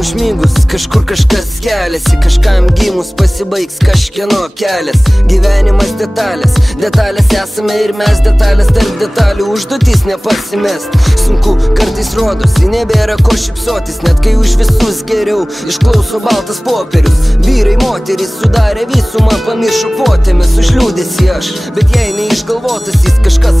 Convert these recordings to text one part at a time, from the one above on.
užmygus Kažkur kažkas keliasi Kažkam gimus pasibaigs kažkieno kelias. Gyvenimas detalės Detalės esame ir mes detalės tarp detalių Užduotis nepasimest. Sunku kartais rodosi Nebėra ko šipsotis Net kai už visus geriau Išklauso baltas popierius. Vyrai moterys sudarė visumą Pamiršo potėmis Užliūdėsi aš. Bet jei neišgalvotas jis kažkas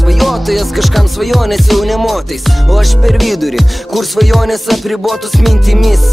svajotojas Kažkam svajonės jau nemotais O aš per vidurį Kur svajonės apribotos mintimis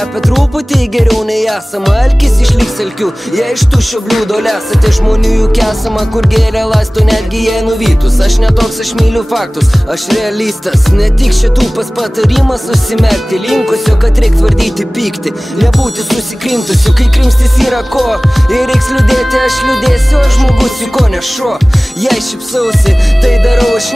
Apie truputį geriau nei esama Alkis išliks alkiu. Jei iš tušio bliūdo lesate žmonių juk esama Kur gėlė laisto netgi jei nuvytus. Aš netoks, aš myliu faktus. Aš realistas. Ne tik šitų pas patarimas susimerkti Linkusio, kad reiks vardyti pyktį. Nebūti susikrimtusiu, kai krimstis yra ko. Ir reiks liūdėti, aš liūdėsiu O žmogus juk ko nešo Jei šipsausi, tai darau aš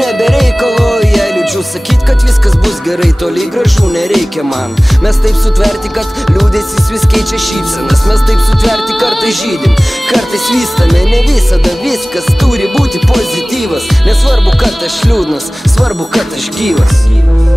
nebereikalo Jei liūdžiu sakyt, kad viskas bus gerai Toli gražu nereikia man. Mes taip sutverti, kad liūdėsis vis keičia šypsenas. Mes taip sutverti kartais žydim. Kartais vystame, ne visada viskas turi būti pozityvas. Nesvarbu, kad aš liūdnas, svarbu, kad aš gyvas. Bet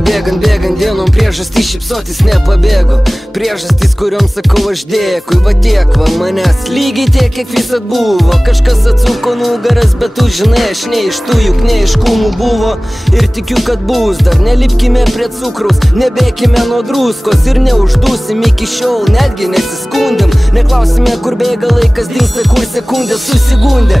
bėgant, bėgant dienom priežastys šipsotis nepabėgo Priežastys, kuriuom sakau aš dėkui, va tiek va manęs Lygiai tiek, kiek visat buvo Kažkas atsuko nugaras, bet tu žinai, aš ne iš tų juk neiškumų buvo Ir tikiu, kad bus, dar nelipkime prie cukraus Nebėkime nuo druskos ir neuždusim iki šiol Netgi nesiskundėm, neklausime, kur bėga laikas Dingsta, kur sekundė susigundė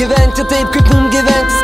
Gyventi taip, kaip mum gyventi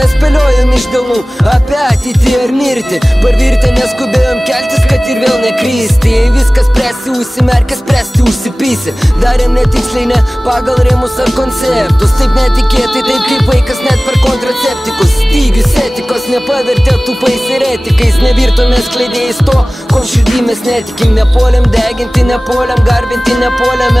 skirta Nespėliojam iš delnų apie ateitį ar mirtį Parvirtę neskubėjom keltis, kad ir vėl nekrysti Jei viskas presi, užsimerkęs presti, užsipysi Darėm netiksliai, ne pagal rėmus ar konceptus Taip netikėtai, taip kaip vaikas net per kontraceptikus Stygius etikos nepavertė tupais ir etikais Nevirtume skleidėjais to, ko širdį mes netikim Nepuolėm deginti, nepuolėm garbinti, nepuolėm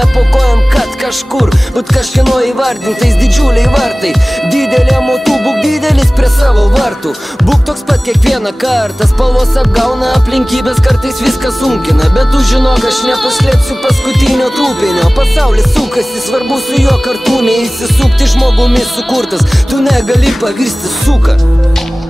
epokojom Kad kažkur, būt kažkieno įvardintais didžiuliai vartai Didelė motų, būk didelis prie savo vartų. Būk toks pat kiekvieną kartą. Spalvos apgauna aplinkybės, kartais viską sunkina. Bet tu žinok, aš nepaslėpsiu paskutinio trūpinio Pasaulis sukasi, svarbu su juo kartu neįsisukti. Žmogumi sukurtas Tu negali pavirsti suką